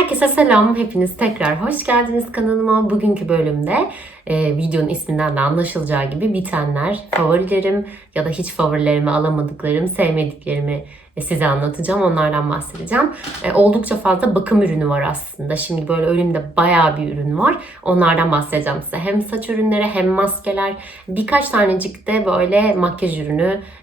Herkese selam. Hepiniz tekrar hoş geldiniz kanalıma. Bugünkü bölümde e, videonun isminden de anlaşılacağı gibi bitenler, favorilerim ya da hiç favorilerimi alamadıklarım, sevmediklerimi e, size anlatacağım. Onlardan bahsedeceğim. E, oldukça fazla bakım ürünü var aslında. Şimdi böyle önümde bayağı bir ürün var. Onlardan bahsedeceğim size. Hem saç ürünleri hem maskeler. Birkaç tanecik de böyle makyaj ürünü,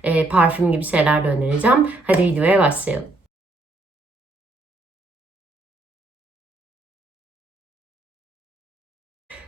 e, parfüm gibi şeyler de önereceğim. Hadi videoya başlayalım.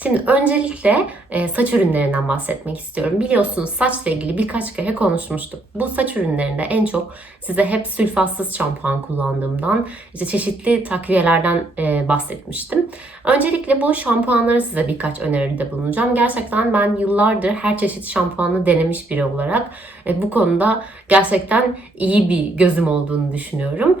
Şimdi öncelikle e, saç ürünlerinden bahsetmek istiyorum. Biliyorsunuz saçla ilgili birkaç kere konuşmuştuk. Bu saç ürünlerinde en çok size hep sülfatsız şampuan kullandığımdan, işte çeşitli takviyelerden e, bahsetmiştim. Öncelikle bu şampuanları size birkaç öneride bulunacağım. Gerçekten ben yıllardır her çeşit şampuanı denemiş biri olarak e, bu konuda gerçekten iyi bir gözüm olduğunu düşünüyorum.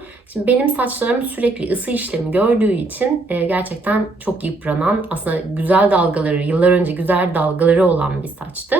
Şimdi benim saçlarım sürekli ısı işlemi gördüğü için e, gerçekten çok yıpranan, aslında güzel dalgaları, yıllar önce güzel dalgaları olan bir saçtı.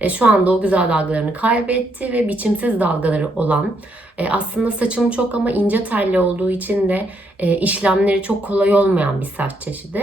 E, şu anda o güzel dalgalarını kaybetti ve biçimsiz dalgaları olan e, aslında saçım çok ama ince telli olduğu için de e, işlemleri çok kolay olmayan bir saç çeşidi.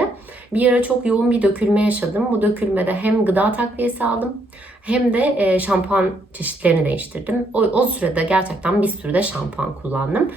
Bir ara çok yoğun bir dökülme yaşadım. Bu dökülmede hem gıda takviyesi aldım hem de e, şampuan çeşitlerini değiştirdim. O, o sürede gerçekten bir sürü de şampuan kullandım.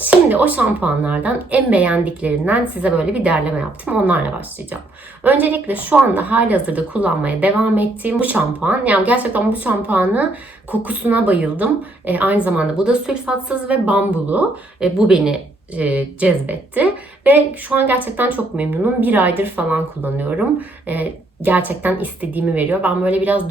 Şimdi o şampuanlardan en beğendiklerinden size böyle bir derleme yaptım. Onlarla başlayacağım. Öncelikle şu anda hali hazırda kullanmaya devam ettiğim bu şampuan. Yani gerçekten bu şampuanı kokusuna bayıldım. E, aynı zamanda bu da sülfatsız ve bambulu. E, bu beni e, cezbetti. Ve şu an gerçekten çok memnunum. Bir aydır falan kullanıyorum. E, gerçekten istediğimi veriyor. Ben böyle biraz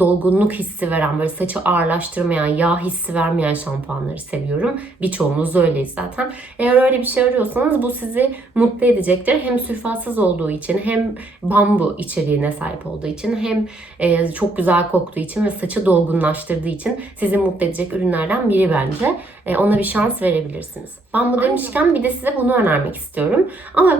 dolgunluk hissi veren, böyle saçı ağırlaştırmayan, yağ hissi vermeyen şampuanları seviyorum. Birçoğumuz öyleyiz zaten. Eğer öyle bir şey arıyorsanız bu sizi mutlu edecektir. Hem sülfatsız olduğu için hem bambu içeriğine sahip olduğu için hem e, çok güzel koktuğu için ve saçı dolgunlaştırdığı için sizi mutlu edecek ürünlerden biri bence. E, ona bir şans verebilirsiniz. Bambu demişken bir de size bunu önermek istiyorum. Ama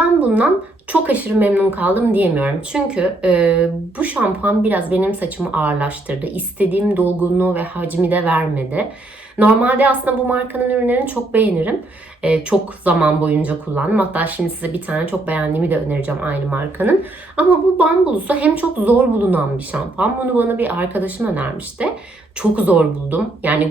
ben bundan çok aşırı memnun kaldım diyemiyorum. Çünkü e, bu şampuan biraz benim saçımı ağırlaştırdı. İstediğim dolgunluğu ve hacmi de vermedi. Normalde aslında bu markanın ürünlerini çok beğenirim. Ee, çok zaman boyunca kullandım. Hatta şimdi size bir tane çok beğendiğimi de önereceğim aynı markanın. Ama bu bambulusu hem çok zor bulunan bir şampuan. Bunu bana bir arkadaşım önermişti. Çok zor buldum. Yani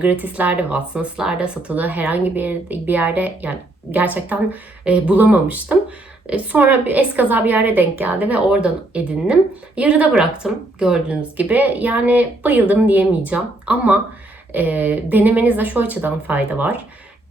gratislerde, Watsons'larda satılığı herhangi bir yerde, bir yerde yani gerçekten e, bulamamıştım. E, sonra bir eskaza bir yere denk geldi ve oradan edindim. Yarıda bıraktım gördüğünüz gibi. Yani bayıldım diyemeyeceğim ama e, denemenizde şu açıdan fayda var.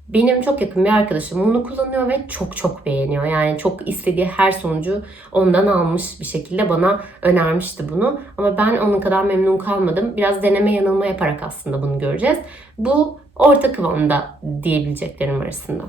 Benim çok yakın bir arkadaşım bunu kullanıyor ve çok çok beğeniyor. Yani çok istediği her sonucu ondan almış bir şekilde bana önermişti bunu. Ama ben onun kadar memnun kalmadım. Biraz deneme yanılma yaparak aslında bunu göreceğiz. Bu orta kıvamda diyebileceklerim arasında.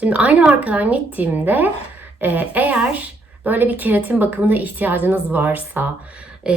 Şimdi aynı markadan gittiğimde e, eğer böyle bir keratin bakımına ihtiyacınız varsa, e,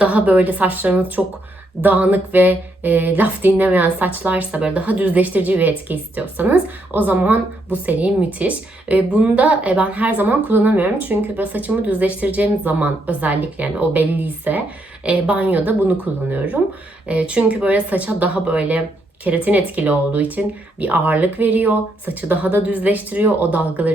daha böyle saçlarınız çok dağınık ve e, laf dinlemeyen saçlarsa böyle daha düzleştirici bir etki istiyorsanız o zaman bu seri müthiş. E, bunu da e, ben her zaman kullanamıyorum çünkü böyle saçımı düzleştireceğim zaman özellikle yani o belliyse e, banyoda bunu kullanıyorum. E, çünkü böyle saça daha böyle keratin etkili olduğu için bir ağırlık veriyor. Saçı daha da düzleştiriyor. O dalgaları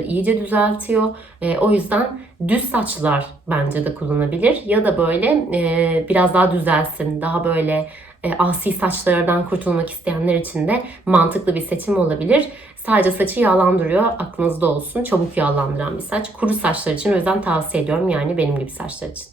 iyice düzeltiyor. E, o yüzden düz saçlar bence de kullanabilir. Ya da böyle e, biraz daha düzelsin. Daha böyle e, asi saçlardan kurtulmak isteyenler için de mantıklı bir seçim olabilir. Sadece saçı yağlandırıyor. Aklınızda olsun. Çabuk yağlandıran bir saç. Kuru saçlar için o yüzden tavsiye ediyorum. Yani benim gibi saçlar için.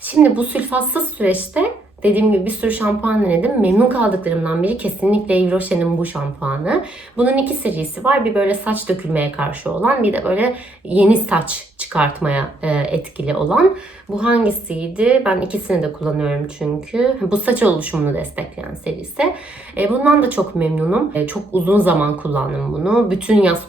Şimdi bu sülfatsız süreçte Dediğim gibi bir sürü şampuan denedim. Memnun kaldıklarımdan biri kesinlikle Yves Rocher'in bu şampuanı. Bunun iki serisi var. Bir böyle saç dökülmeye karşı olan bir de böyle yeni saç çıkartmaya e, etkili olan. Bu hangisiydi? Ben ikisini de kullanıyorum çünkü. Bu saç oluşumunu destekleyen serisi. E, bundan da çok memnunum. E, çok uzun zaman kullandım bunu. Bütün yaz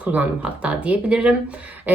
kullandım hatta diyebilirim.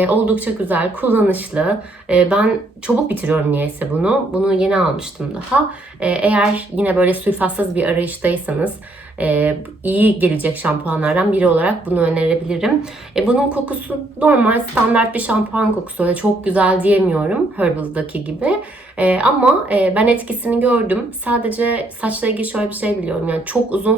Oldukça güzel, kullanışlı. Ben çabuk bitiriyorum niyeyse bunu. Bunu yeni almıştım daha. Eğer yine böyle sülfatsız bir arayıştaysanız e, iyi gelecek şampuanlardan biri olarak bunu önerebilirim. E, bunun kokusu normal standart bir şampuan kokusu. Öyle çok güzel diyemiyorum Herbal'daki gibi. E, ama e, ben etkisini gördüm. Sadece saçla ilgili şöyle bir şey biliyorum. Yani çok uzun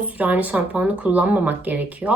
süre aynı şampuanı kullanmamak gerekiyor.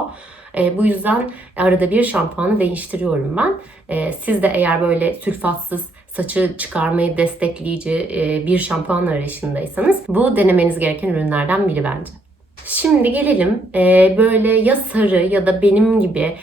E, bu yüzden arada bir şampuanı değiştiriyorum ben. E, siz de eğer böyle sülfatsız saçı çıkarmayı destekleyici e, bir şampuan arayışındaysanız bu denemeniz gereken ürünlerden biri bence. Şimdi gelelim e, böyle ya sarı ya da benim gibi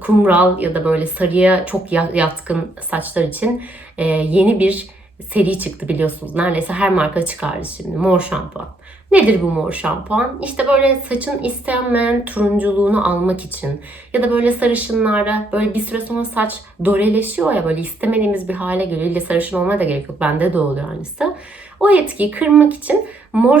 kumral ya da böyle sarıya çok ya- yatkın saçlar için e, yeni bir seri çıktı biliyorsunuz. Neredeyse her marka çıkardı şimdi. Mor şampuan. Nedir bu mor şampuan? İşte böyle saçın istenmeyen turunculuğunu almak için ya da böyle sarışınlarda böyle bir süre sonra saç doreleşiyor ya böyle istemediğimiz bir hale geliyor. İlle sarışın olmaya da gerek yok. Bende de oluyor aynısı. O etkiyi kırmak için mor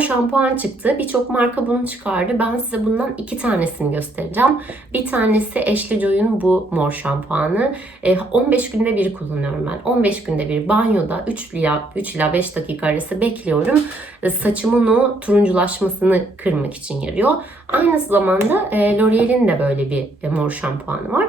şampuan çıktı. Birçok marka bunu çıkardı. Ben size bundan iki tanesini göstereceğim. Bir tanesi Ashley Joy'un bu mor şampuanı. E, 15 günde bir kullanıyorum ben. 15 günde bir banyoda 3 ila 3 ila 5 dakika arası bekliyorum. E, Saçımın o turunculaşmasını kırmak için yarıyor. Aynı zamanda e, L'Oreal'in de böyle bir e, mor şampuanı var.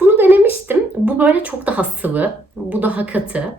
Bunu denemiştim. Bu böyle çok daha sıvı. Bu daha katı.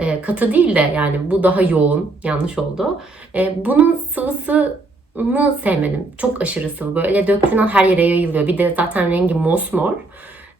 E, katı değil de yani bu daha yoğun. Yanlış oldu. E, bunun sıvısını sevmedim. Çok aşırı sıvı. Böyle döktüğün her yere yayılıyor. Bir de zaten rengi mosmor.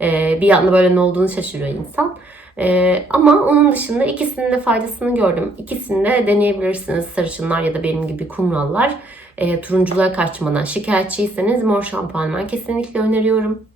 E, bir anda böyle ne olduğunu şaşırıyor insan. E, ama onun dışında ikisinin de faydasını gördüm. İkisini de deneyebilirsiniz sarışınlar ya da benim gibi kumrallar. E, turunculuğa kaçmadan şikayetçiyseniz mor şampuan ben kesinlikle öneriyorum.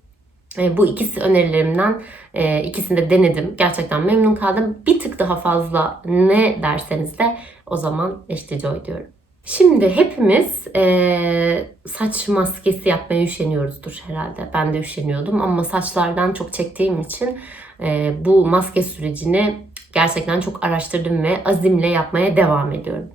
E, bu ikisi önerilerimden e, ikisini de denedim. Gerçekten memnun kaldım. Bir tık daha fazla ne derseniz de o zaman Joy diyorum. Şimdi hepimiz e, saç maskesi yapmaya üşeniyoruzdur herhalde. Ben de üşeniyordum ama saçlardan çok çektiğim için e, bu maske sürecini gerçekten çok araştırdım ve azimle yapmaya devam ediyorum.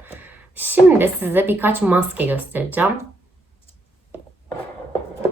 Şimdi size birkaç maske göstereceğim.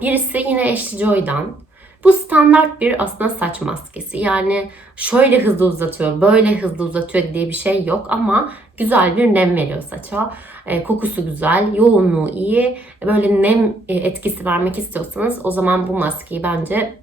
Birisi yine Ashley Joy'dan. Bu standart bir aslında saç maskesi. Yani şöyle hızlı uzatıyor, böyle hızlı uzatıyor diye bir şey yok ama güzel bir nem veriyor saça. E, kokusu güzel, yoğunluğu iyi. Böyle nem e, etkisi vermek istiyorsanız o zaman bu maskeyi bence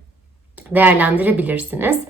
değerlendirebilirsiniz.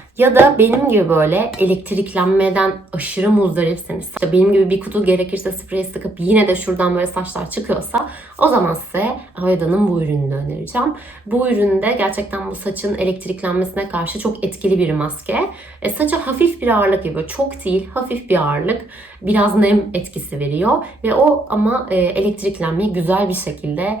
Ya da benim gibi böyle elektriklenmeden aşırı muzdaripseniz, işte benim gibi bir kutu gerekirse sprey sıkıp yine de şuradan böyle saçlar çıkıyorsa o zaman size Aveda'nın bu ürününü önereceğim. Bu üründe gerçekten bu saçın elektriklenmesine karşı çok etkili bir maske. E, saça hafif bir ağırlık yapıyor. Çok değil, hafif bir ağırlık. Biraz nem etkisi veriyor ve o ama e, elektriklenmeyi güzel bir şekilde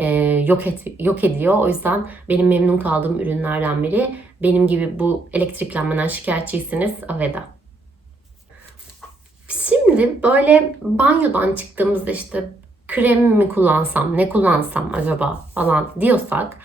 e, yok, et, yok ediyor. O yüzden benim memnun kaldığım ürünlerden biri. Benim gibi bu elektriklenmeden şikayetçiyseniz Aveda. Şimdi böyle banyodan çıktığımızda işte krem mi kullansam, ne kullansam acaba falan diyorsak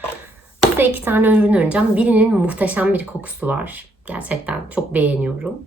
size iki tane ürün önereceğim. Birinin muhteşem bir kokusu var. Gerçekten çok beğeniyorum.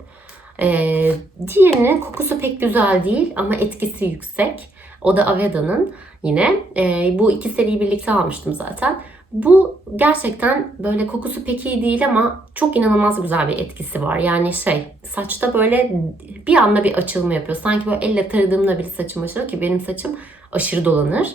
Ee, diğerinin kokusu pek güzel değil ama etkisi yüksek. O da Aveda'nın yine. Ee, bu iki seriyi birlikte almıştım zaten. Bu gerçekten böyle kokusu pek iyi değil ama çok inanılmaz güzel bir etkisi var. Yani şey saçta böyle bir anda bir açılma yapıyor. Sanki böyle elle taradığımda bile saçım açılıyor ki benim saçım aşırı dolanır.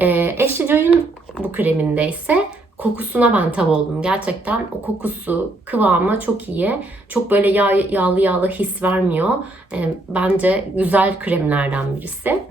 Ee, Ashley Joy'un bu kreminde ise kokusuna ben tav oldum. Gerçekten o kokusu, kıvamı çok iyi. Çok böyle yağ, yağlı yağlı his vermiyor. Ee, bence güzel kremlerden birisi.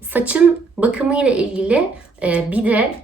Saçın bakımıyla ilgili e, bir de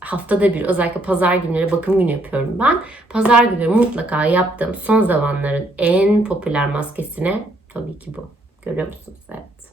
haftada bir özellikle pazar günleri bakım günü yapıyorum ben. Pazar günü mutlaka yaptığım son zamanların en popüler maskesine tabii ki bu. Görüyor musunuz? Evet.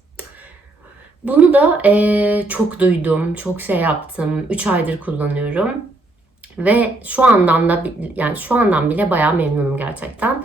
Bunu da e, çok duydum, çok şey yaptım. 3 aydır kullanıyorum. Ve şu andan da yani şu andan bile bayağı memnunum gerçekten.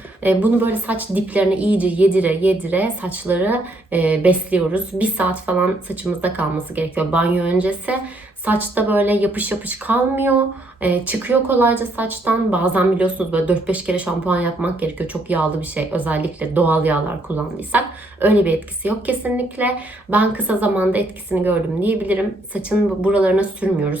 E, bunu böyle saç diplerine iyice yedire yedire saçları e, besliyoruz. Bir saat falan saçımızda kalması gerekiyor banyo öncesi. Saçta böyle yapış yapış kalmıyor. E, çıkıyor kolayca saçtan. Bazen biliyorsunuz böyle 4-5 kere şampuan yapmak gerekiyor. Çok yağlı bir şey. Özellikle doğal yağlar kullandıysak. Öyle bir etkisi yok kesinlikle. Ben kısa zamanda etkisini gördüm diyebilirim. Saçın buralarına sürmüyoruz.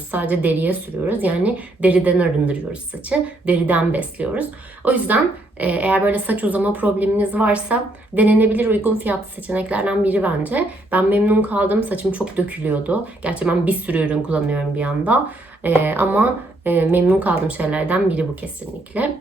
Sadece deriye sürüyoruz. Yani deriden arındırıyoruz saçı. Deriden besliyoruz. O yüzden e, eğer böyle saç uzama probleminiz varsa denenebilir uygun fiyatlı seçeneklerden biri bence. Ben memnun kaldım. Saçım çok dökülüyordu. Gerçi ben bir sürü ürün kullanıyorum bir anda. Ee, ama e, memnun kaldığım şeylerden biri bu kesinlikle.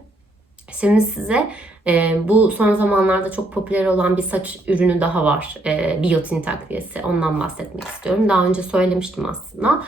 Şimdi size e, bu son zamanlarda çok popüler olan bir saç ürünü daha var. E, biyotin takviyesi. Ondan bahsetmek istiyorum. Daha önce söylemiştim aslında.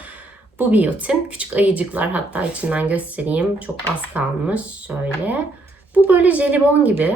Bu biyotin. Küçük ayıcıklar hatta içinden göstereyim. Çok az kalmış. Şöyle. Bu böyle jelibon gibi.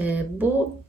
Ee, bu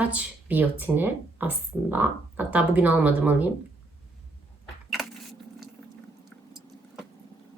saç biyotini aslında. Hatta bugün almadım alayım.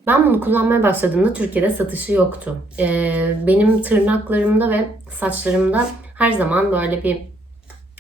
Ben bunu kullanmaya başladığımda Türkiye'de satışı yoktu. Ee, benim tırnaklarımda ve saçlarımda her zaman böyle bir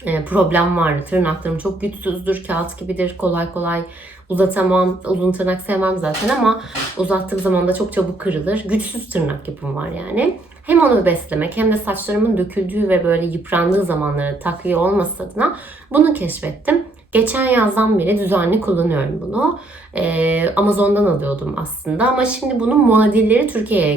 e, problem vardı. Tırnaklarım çok güçsüzdür, kağıt gibidir, kolay kolay uzatamam. Uzun tırnak sevmem zaten ama uzattığım zaman da çok çabuk kırılır. Güçsüz tırnak yapım var yani. Hem onu beslemek hem de saçlarımın döküldüğü ve böyle yıprandığı zamanları takviye olması adına bunu keşfettim. Geçen yazdan beri düzenli kullanıyorum bunu. Ee, Amazon'dan alıyordum aslında ama şimdi bunun muadilleri Türkiye'ye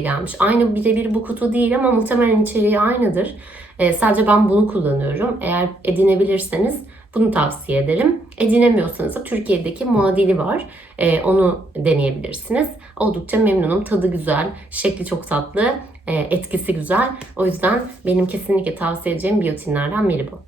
gelmiş. Aynı birebir bu kutu değil ama muhtemelen içeriği aynıdır. Ee, sadece ben bunu kullanıyorum. Eğer edinebilirseniz bunu tavsiye ederim. Edinemiyorsanız da Türkiye'deki muadili var. Ee, onu deneyebilirsiniz. Oldukça memnunum. Tadı güzel, şekli çok tatlı, etkisi güzel. O yüzden benim kesinlikle tavsiye edeceğim biyotinlerden biri bu.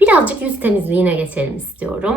Birazcık yüz temizliğine geçelim istiyorum.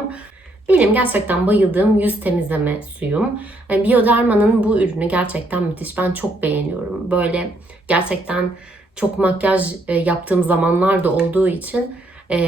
Benim gerçekten bayıldığım yüz temizleme suyum. Yani Bioderma'nın bu ürünü gerçekten müthiş. Ben çok beğeniyorum. Böyle gerçekten çok makyaj e, yaptığım zamanlar da olduğu için e,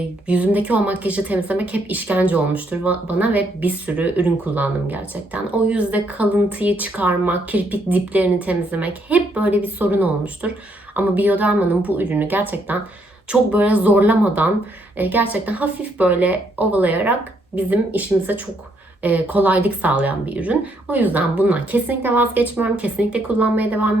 yüzümdeki o makyajı temizlemek hep işkence olmuştur bana ve bir sürü ürün kullandım gerçekten. O yüzde kalıntıyı çıkarmak, kirpik diplerini temizlemek hep böyle bir sorun olmuştur. Ama Bioderma'nın bu ürünü gerçekten çok böyle zorlamadan e, gerçekten hafif böyle ovalayarak bizim işimize çok e, kolaylık sağlayan bir ürün. O yüzden bundan kesinlikle vazgeçmiyorum. Kesinlikle kullanmaya devam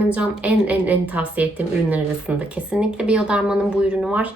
edeceğim. En en en tavsiye ettiğim ürünler arasında kesinlikle Bioderma'nın bu ürünü var.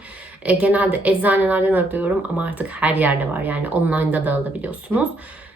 E, genelde eczanelerden alıyorum ama artık her yerde var. Yani online'da da alabiliyorsunuz.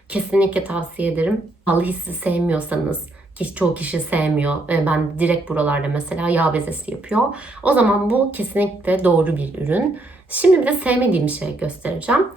Kesinlikle tavsiye ederim. Al hissi sevmiyorsanız ki çoğu kişi sevmiyor. E, ben direkt buralarda mesela yağ bezesi yapıyor. O zaman bu kesinlikle doğru bir ürün. Şimdi bir de sevmediğim bir şey göstereceğim.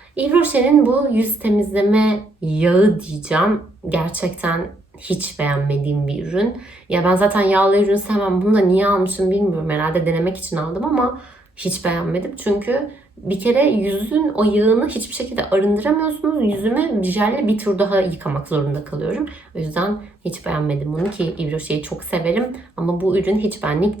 Yves Rocher'in bu yüz temizleme yağı diyeceğim. Gerçekten hiç beğenmediğim bir ürün. Ya ben zaten yağlı ürün sevmem. Bunu da niye almışım bilmiyorum. Herhalde denemek için aldım ama hiç beğenmedim. Çünkü bir kere yüzün o yağını hiçbir şekilde arındıramıyorsunuz. Yüzümü jelle bir tur daha yıkamak zorunda kalıyorum. O yüzden hiç beğenmedim bunu ki Rocher'i çok severim. Ama bu ürün hiç benlik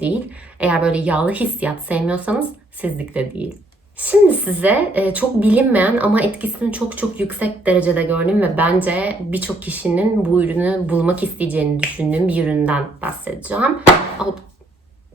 değil. Eğer böyle yağlı hissiyat sevmiyorsanız sizlik de değil. Şimdi size e, çok bilinmeyen ama etkisini çok çok yüksek derecede gördüğüm ve bence birçok kişinin bu ürünü bulmak isteyeceğini düşündüğüm bir üründen bahsedeceğim. Hop,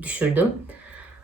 düşürdüm.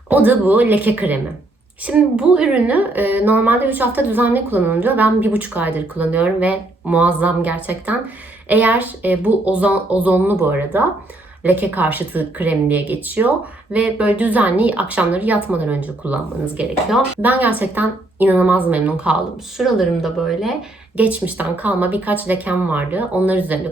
O da bu leke kremi. Şimdi bu ürünü e, normalde 3 hafta düzenli kullanın diyor. Ben 1,5 aydır kullanıyorum ve muazzam gerçekten. Eğer e, bu ozon, ozonlu bu arada leke karşıtı krem diye geçiyor. Ve böyle düzenli akşamları yatmadan önce kullanmanız gerekiyor. Ben gerçekten inanılmaz memnun kaldım. Şuralarımda böyle geçmişten kalma birkaç lekem vardı. Onlar üzerinde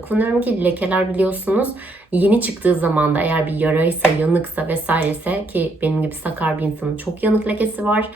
kullanıyorum ki lekeler biliyorsunuz yeni çıktığı zaman da eğer bir yaraysa, yanıksa vesairese ki benim gibi sakar bir insanın çok yanık lekesi var.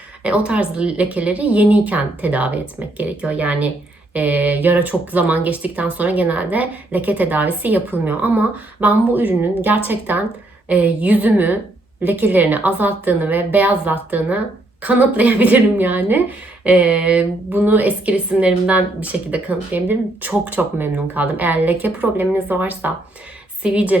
E, o tarz lekeleri yeniyken tedavi etmek gerekiyor. Yani e, yara çok zaman geçtikten sonra genelde leke tedavisi yapılmıyor. Ama ben bu ürünün gerçekten e, yüzümü lekelerini azalttığını ve beyazlattığını kanıtlayabilirim yani. E, bunu eski resimlerimden bir şekilde kanıtlayabilirim. Çok çok memnun kaldım. Eğer leke probleminiz varsa, sivilce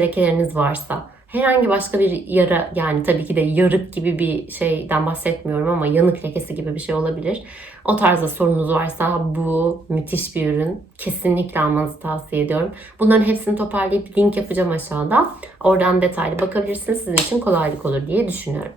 lekeleriniz varsa, herhangi başka bir yara yani tabii ki de yarık gibi bir şeyden bahsetmiyorum ama yanık lekesi gibi bir şey olabilir. O tarzda sorunuz varsa bu müthiş bir ürün. Kesinlikle almanızı tavsiye ediyorum. Bunların hepsini toparlayıp link yapacağım aşağıda. Oradan detaylı bakabilirsiniz. Sizin için kolaylık olur diye düşünüyorum.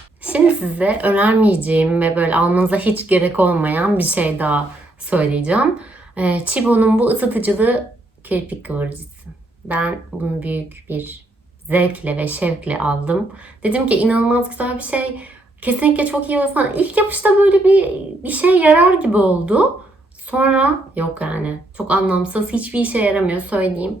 Şimdi size önermeyeceğim ve böyle almanıza hiç gerek olmayan bir şey daha söyleyeceğim. Ee, Chibo'nun bu ısıtıcılı kirpik kıvırıcısı. Ben bunu büyük bir zevkle ve şevkle aldım. Dedim ki inanılmaz güzel bir şey. Kesinlikle çok iyi olsan. İlk yapışta böyle bir, şey yarar gibi oldu. Sonra yok yani. Çok anlamsız. Hiçbir işe yaramıyor söyleyeyim.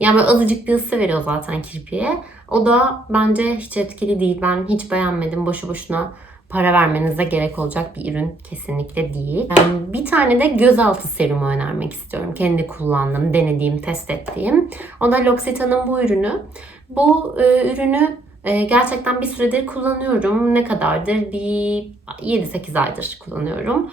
Yani böyle azıcık bir ısı veriyor zaten kirpiye. O da bence hiç etkili değil. Ben hiç beğenmedim. Boşu boşuna para vermenize gerek olacak bir ürün kesinlikle değil. Bir tane de gözaltı serumu önermek istiyorum. Kendi kullandığım, denediğim, test ettiğim. O da L'Occitane'ın bu ürünü. Bu e, ürünü e, gerçekten bir süredir kullanıyorum. Ne kadardır? Bir 7-8 aydır kullanıyorum.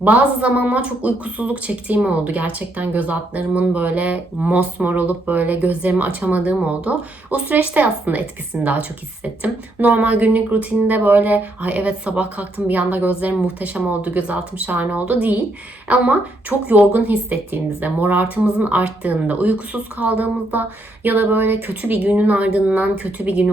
Bazı zamanlar çok uykusuzluk çektiğim oldu. Gerçekten göz altlarımın böyle mosmor olup böyle gözlerimi açamadığım oldu. O süreçte aslında etkisini daha çok hissettim. Normal günlük rutininde böyle ay evet sabah kalktım bir anda gözlerim muhteşem oldu, gözaltım şahane oldu değil. Ama çok yorgun hissettiğimizde, morartımızın arttığında, uykusuz kaldığımızda ya da böyle kötü bir günün ardından kötü bir güne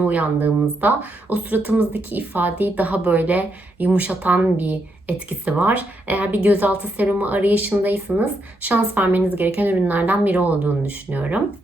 uyandığımızda o suratımızdaki ifadeyi daha böyle yumuşatan bir etkisi var. Eğer bir gözaltı serumu arayışındaysanız şans vermeniz gereken ürünlerden biri olduğunu düşünüyorum.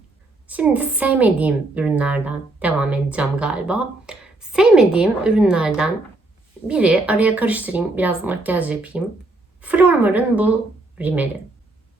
Şimdi sevmediğim ürünlerden devam edeceğim galiba. Sevmediğim ürünlerden biri araya karıştırayım biraz makyaj yapayım. Flormar'ın bu rimeli.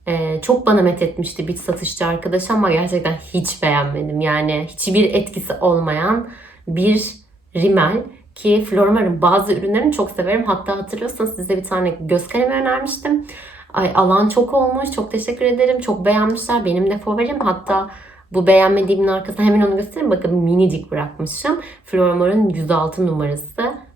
Ee, çok bana met etmişti bir satışçı arkadaş ama gerçekten hiç beğenmedim. Yani hiçbir etkisi olmayan bir rimel ki Flormar'ın bazı ürünlerini çok severim. Hatta hatırlıyorsanız size bir tane göz kalemi önermiştim. Ay alan çok olmuş. Çok teşekkür ederim. Çok beğenmişler. Benim de favorim. Hatta bu beğenmediğimin arkasına hemen onu göstereyim. Bakın minicik bırakmışım. Flormar'ın 106 numarası.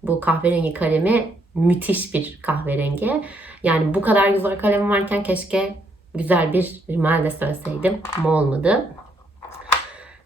Bu kahverengi kalemi müthiş bir kahverengi. Yani bu kadar güzel kalem varken keşke güzel bir rimel de söyleseydim ama olmadı.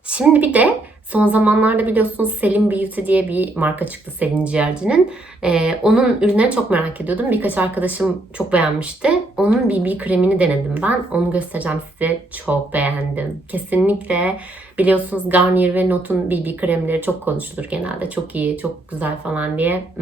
Şimdi bir de son zamanlarda biliyorsunuz Selim Beauty diye bir marka çıktı Selin Ciğerci'nin. Ee, onun ürünlerini çok merak ediyordum. Birkaç arkadaşım çok beğenmişti. Onun BB kremini denedim ben. Onu göstereceğim size. Çok beğendim. Kesinlikle biliyorsunuz Garnier ve Not'un BB kremleri çok konuşulur genelde. Çok iyi, çok güzel falan diye.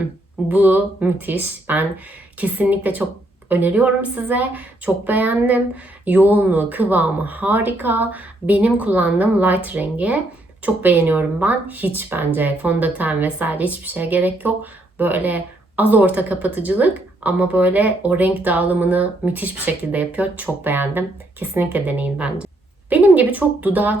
Bu müthiş. Ben kesinlikle çok öneriyorum size. Çok beğendim. Yoğunluğu, kıvamı harika. Benim kullandığım light rengi çok beğeniyorum ben. Hiç bence fondöten vesaire hiçbir şeye gerek yok. Böyle az orta kapatıcılık ama böyle o renk dağılımını müthiş bir şekilde yapıyor. Çok beğendim. Kesinlikle deneyin bence. Benim gibi çok dudağı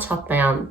çatlayan,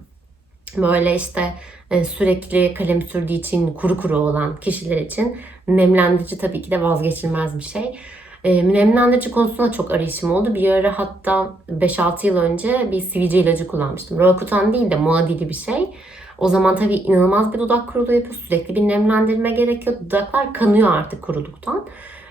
böyle işte e, sürekli kalem sürdüğü için kuru kuru olan kişiler için nemlendirici tabii ki de vazgeçilmez bir şey. E, nemlendirici konusunda çok arayışım oldu. Bir ara hatta 5-6 yıl önce bir sivilce ilacı kullanmıştım. Roakutan değil de muadili bir şey. O zaman tabii inanılmaz bir dudak kuruluğu yapıyor. Sürekli bir nemlendirme gerekiyor. Dudaklar kanıyor artık kuruluktan.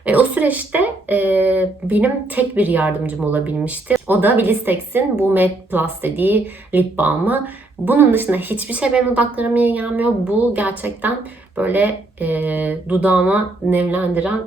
E, o süreçte e, benim tek bir yardımcım olabilmişti. O da Blistex'in bu Med Plus dediği lip balmı. Bunun dışında hiçbir şey benim dudaklarıma iyi gelmiyor. Bu gerçekten böyle e, dudağıma nemlendiren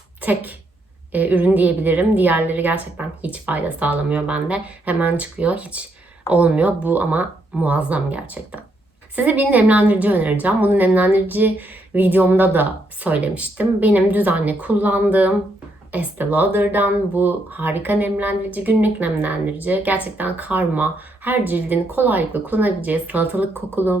tek e, ürün diyebilirim. Diğerleri gerçekten hiç fayda sağlamıyor bende. Hemen çıkıyor. Hiç olmuyor. Bu ama muazzam gerçekten. Size bir nemlendirici önereceğim. Bunu nemlendirici videomda da söylemiştim. Benim düzenli kullandığım Estee Lauder'dan bu harika nemlendirici, günlük nemlendirici. Gerçekten karma, her cildin kolaylıkla kullanabileceği salatalık kokulu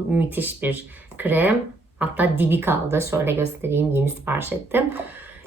müthiş bir krem. Hatta dibi kaldı. Şöyle göstereyim. Yeni sipariş ettim.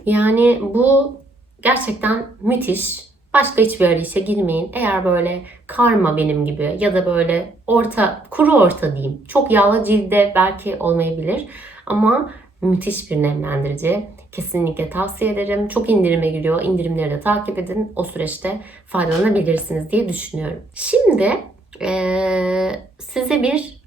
Yani bu gerçekten müthiş. Başka hiçbir arayışa girmeyin. Eğer böyle karma benim gibi ya da böyle orta, kuru orta diyeyim. Çok yağlı cilde belki olmayabilir. Ama müthiş bir nemlendirici. Kesinlikle tavsiye ederim. Çok indirime giriyor. İndirimleri de takip edin. O süreçte faydalanabilirsiniz diye düşünüyorum. Şimdi ee, size bir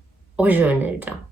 oje önereceğim.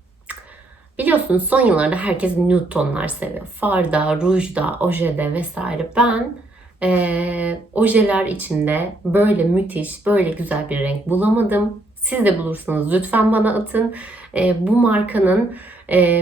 Biliyorsunuz son yıllarda herkes nude tonlar seviyor. Farda, rujda, ojede vesaire. Ben e, ojeler içinde böyle müthiş, böyle güzel bir renk bulamadım. Siz de bulursanız lütfen bana atın. E, bu markanın e,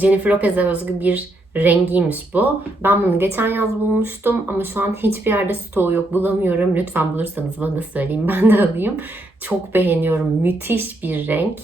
Jennifer Lopez'e özgü bir rengiymiş bu. Ben bunu geçen yaz bulmuştum ama şu an hiçbir yerde stoğu yok bulamıyorum. Lütfen bulursanız bana söyleyin ben de alayım. Çok beğeniyorum. Müthiş bir renk.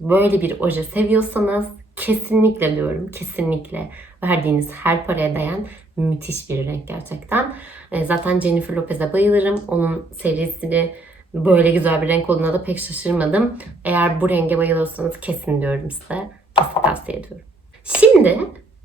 Böyle bir oje seviyorsanız kesinlikle diyorum kesinlikle verdiğiniz her paraya değen müthiş bir renk gerçekten. E, zaten Jennifer Lopez'e bayılırım. Onun serisini böyle güzel bir renk olduğuna da pek şaşırmadım. Eğer bu renge bayılıyorsanız kesin diyorum size. Kesin tavsiye ediyorum. Şimdi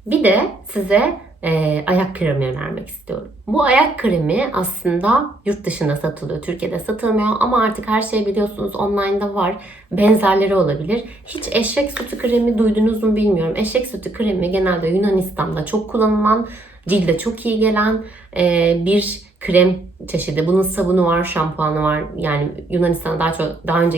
bir de size e, ayak kremi önermek istiyorum. Bu ayak kremi aslında yurt dışında satılıyor. Türkiye'de satılmıyor ama artık her şey biliyorsunuz online'da var. Benzerleri olabilir. Hiç eşek sütü kremi duydunuz mu bilmiyorum. Eşek sütü kremi genelde Yunanistan'da çok kullanılan, cilde çok iyi gelen e, bir krem çeşidi. Bunun sabunu var, şampuanı var. Yani Yunanistan'a daha çok daha önce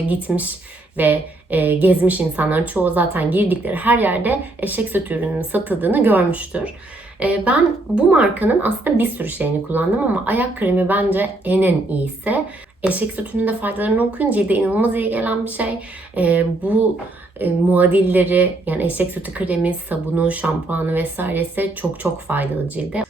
gitmiş ve e, gezmiş insanların çoğu zaten girdikleri her yerde eşek sütü ürününün satıldığını görmüştür. E, ben bu markanın aslında bir sürü şeyini kullandım ama ayak kremi bence en en iyisi. Eşek sütünün de faydalarını okuyunca cilde inanılmaz iyi gelen bir şey. E, bu e, muadilleri yani eşek sütü kremi, sabunu, şampuanı vesairesi çok çok faydalı cilde.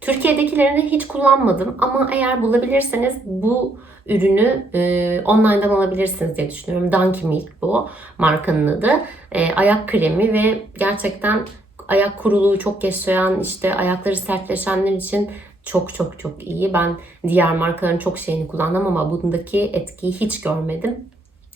Türkiye'dekilerini hiç kullanmadım ama eğer bulabilirseniz bu ürünü e, online'dan alabilirsiniz diye düşünüyorum. Donkey Milk bu markanın adı. E, ayak kremi ve gerçekten ayak kuruluğu çok yaşayan işte ayakları sertleşenler için çok çok çok iyi. Ben diğer markaların çok şeyini kullandım ama bundaki etkiyi hiç görmedim.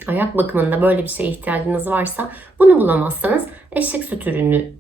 Ayak bakımında böyle bir şeye ihtiyacınız varsa bunu bulamazsanız eşek sütü ürünü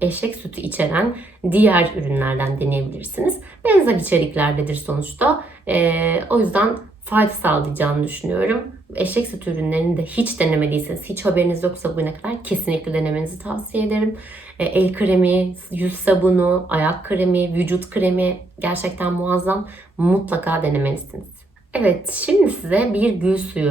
eşek sütü içeren diğer ürünlerden deneyebilirsiniz. Benzer içeriklerdedir sonuçta. Ee, o yüzden fayda sağlayacağını düşünüyorum. Eşek sütü ürünlerini de hiç denemediyseniz, hiç haberiniz yoksa bugüne kadar kesinlikle denemenizi tavsiye ederim. E, el kremi, yüz sabunu, ayak kremi, vücut kremi gerçekten muazzam. Mutlaka denemelisiniz. Evet, şimdi size bir gül suyu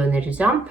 önereceğim.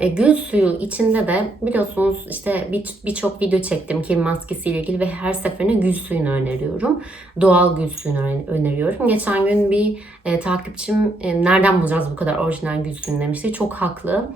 E, gül suyu içinde de biliyorsunuz işte birçok bir video çektim kir maskesiyle ilgili ve her seferinde gül suyunu öneriyorum. Doğal gül suyunu öneriyorum. Geçen gün bir e, takipçim e, nereden bulacağız bu kadar orijinal gül suyunu demişti. Çok haklı.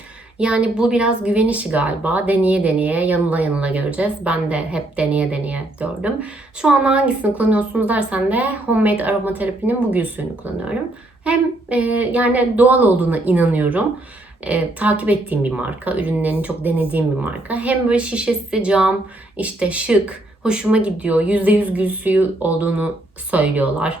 Yani bu biraz güven işi galiba. Deneye deneye, yanıla yanıla göreceğiz. Ben de hep deneye deneye gördüm. Şu an hangisini kullanıyorsunuz dersen de Homemade Aromaterapinin bu gül suyunu kullanıyorum. Hem e, yani doğal olduğuna inanıyorum e, takip ettiğim bir marka. Ürünlerini çok denediğim bir marka. Hem böyle şişesi cam, işte şık, hoşuma gidiyor. %100 gül suyu olduğunu söylüyorlar.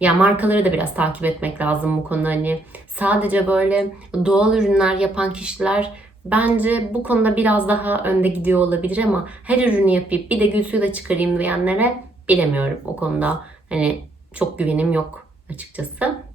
Yani markaları da biraz takip etmek lazım bu konuda. Hani sadece böyle doğal ürünler yapan kişiler bence bu konuda biraz daha önde gidiyor olabilir ama her ürünü yapıp bir de gül suyu da çıkarayım diyenlere bilemiyorum o konuda. Hani çok güvenim yok açıkçası.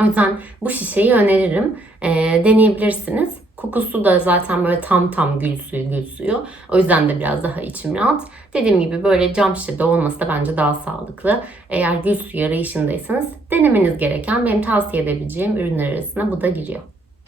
O yüzden bu şişeyi öneririm. E, deneyebilirsiniz. Kokusu da zaten böyle tam tam gül suyu gül suyu. O yüzden de biraz daha içim rahat. Dediğim gibi böyle cam şişede olması da bence daha sağlıklı. Eğer gül suyu arayışındaysanız denemeniz gereken benim tavsiye edebileceğim ürünler arasına bu da giriyor.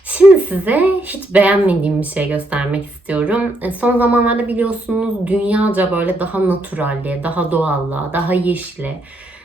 Şimdi size hiç beğenmediğim bir şey göstermek istiyorum. E, son zamanlarda biliyorsunuz dünyaca böyle daha naturalliğe, daha doğallığa, daha yeşile,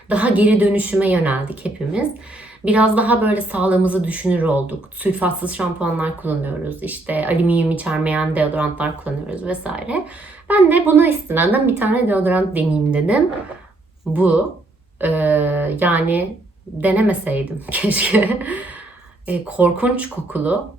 daha geri dönüşüme yöneldik hepimiz biraz daha böyle sağlığımızı düşünür olduk. Sülfatsız şampuanlar kullanıyoruz. İşte alüminyum içermeyen deodorantlar kullanıyoruz vesaire. Ben de buna istinaden bir tane deodorant deneyeyim dedim. Bu e, yani denemeseydim keşke. E, korkunç kokulu.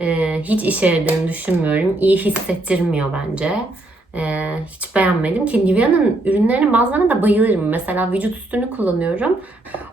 E, hiç işe yaradığını düşünmüyorum. İyi hissettirmiyor bence. Ee, hiç beğenmedim ki Nivea'nın ürünlerinin bazılarına da bayılırım. Mesela vücut üstünü kullanıyorum.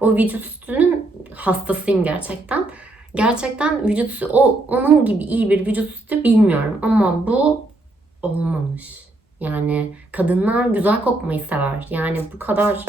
O vücut üstünün hastasıyım gerçekten. Gerçekten vücut üstü, o onun gibi iyi bir vücut üstü bilmiyorum ama bu olmamış. Yani kadınlar güzel kokmayı sever. Yani bu kadar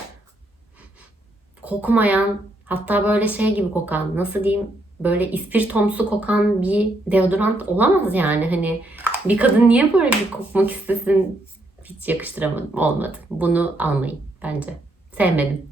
kokmayan hatta böyle şey gibi kokan nasıl diyeyim böyle ispirtomsu kokan bir deodorant olamaz yani. Hani bir kadın niye böyle bir kokmak istesin hiç yakıştıramadım. Olmadı. Bunu almayın bence. Sevmedim.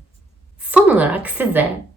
Son olarak size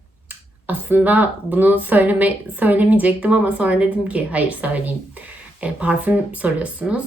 aslında bunu söyleme söylemeyecektim ama sonra dedim ki hayır söyleyeyim. E, parfüm soruyorsunuz.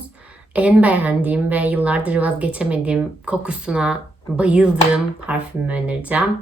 En beğendiğim ve yıllardır vazgeçemediğim kokusuna bayıldığım parfümü önereceğim.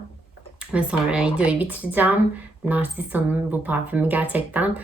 Ve sonra videoyu bitireceğim. Narcisso'nun bu parfümü gerçekten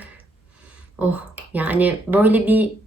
oh yani böyle bir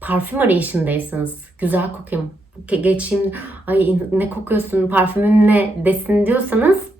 parfüm arayışındaysanız güzel kokayım geçeyim ay ne kokuyorsun parfümün ne desin diyorsanız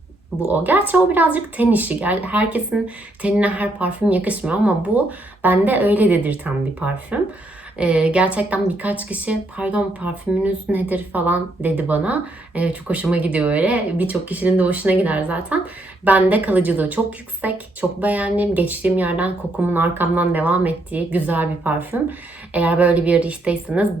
bu o. Gerçi o birazcık ten işi. Herkesin tenine her parfüm yakışmıyor ama bu bende öyle dedirten bir parfüm. E, gerçekten birkaç kişi pardon parfümünüz nedir falan dedi bana. E, çok hoşuma gidiyor öyle. Birçok kişinin de hoşuna gider zaten. Bende kalıcılığı çok yüksek. Çok beğendim. Geçtiğim yerden kokumun arkamdan devam ettiği güzel bir parfüm. Eğer böyle bir arayıştaysanız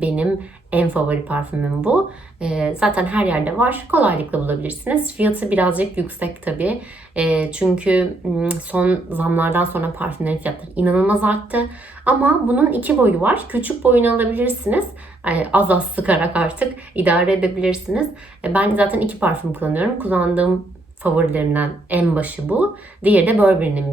benim en favori parfümüm bu. E, zaten her yerde var. Kolaylıkla bulabilirsiniz. Fiyatı birazcık yüksek tabii. E, çünkü son zamlardan sonra parfümlerin fiyatları inanılmaz arttı. Ama bunun iki boyu var. Küçük boyunu alabilirsiniz. Yani az az sıkarak artık idare edebilirsiniz. E, ben zaten iki parfüm kullanıyorum. Kullandığım favorilerimden en başı bu. Diğeri de Burberry'nin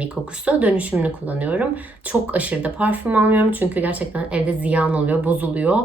bir kokusu. Dönüşümlü kullanıyorum. Çok aşırı da parfüm almıyorum çünkü gerçekten evde ziyan oluyor, bozuluyor.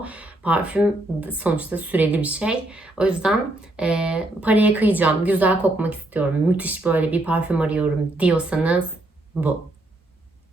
Parfüm sonuçta süreli bir şey. O yüzden e, paraya kıyacağım, güzel kokmak istiyorum, müthiş böyle bir parfüm arıyorum diyorsanız bu.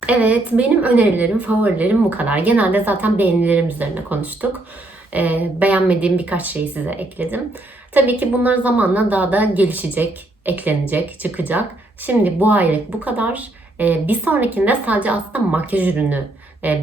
Evet, benim önerilerim, favorilerim bu kadar. Genelde zaten beğenilerim üzerine konuştuk. Ee, beğenmediğim birkaç şeyi size ekledim. Tabii ki bunlar zamanla daha da gelişecek, eklenecek, çıkacak. Şimdi bu aylık bu kadar. Ee, bir sonrakinde sadece aslında makyaj ürünü e,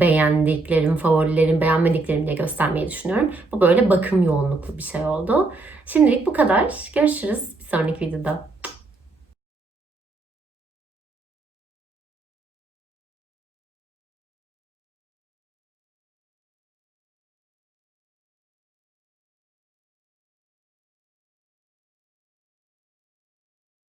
beğendiklerim, favorilerim, beğenmediklerim diye göstermeyi düşünüyorum. Bu böyle bakım yoğunluklu bir şey oldu. Şimdilik bu kadar. Görüşürüz bir sonraki videoda.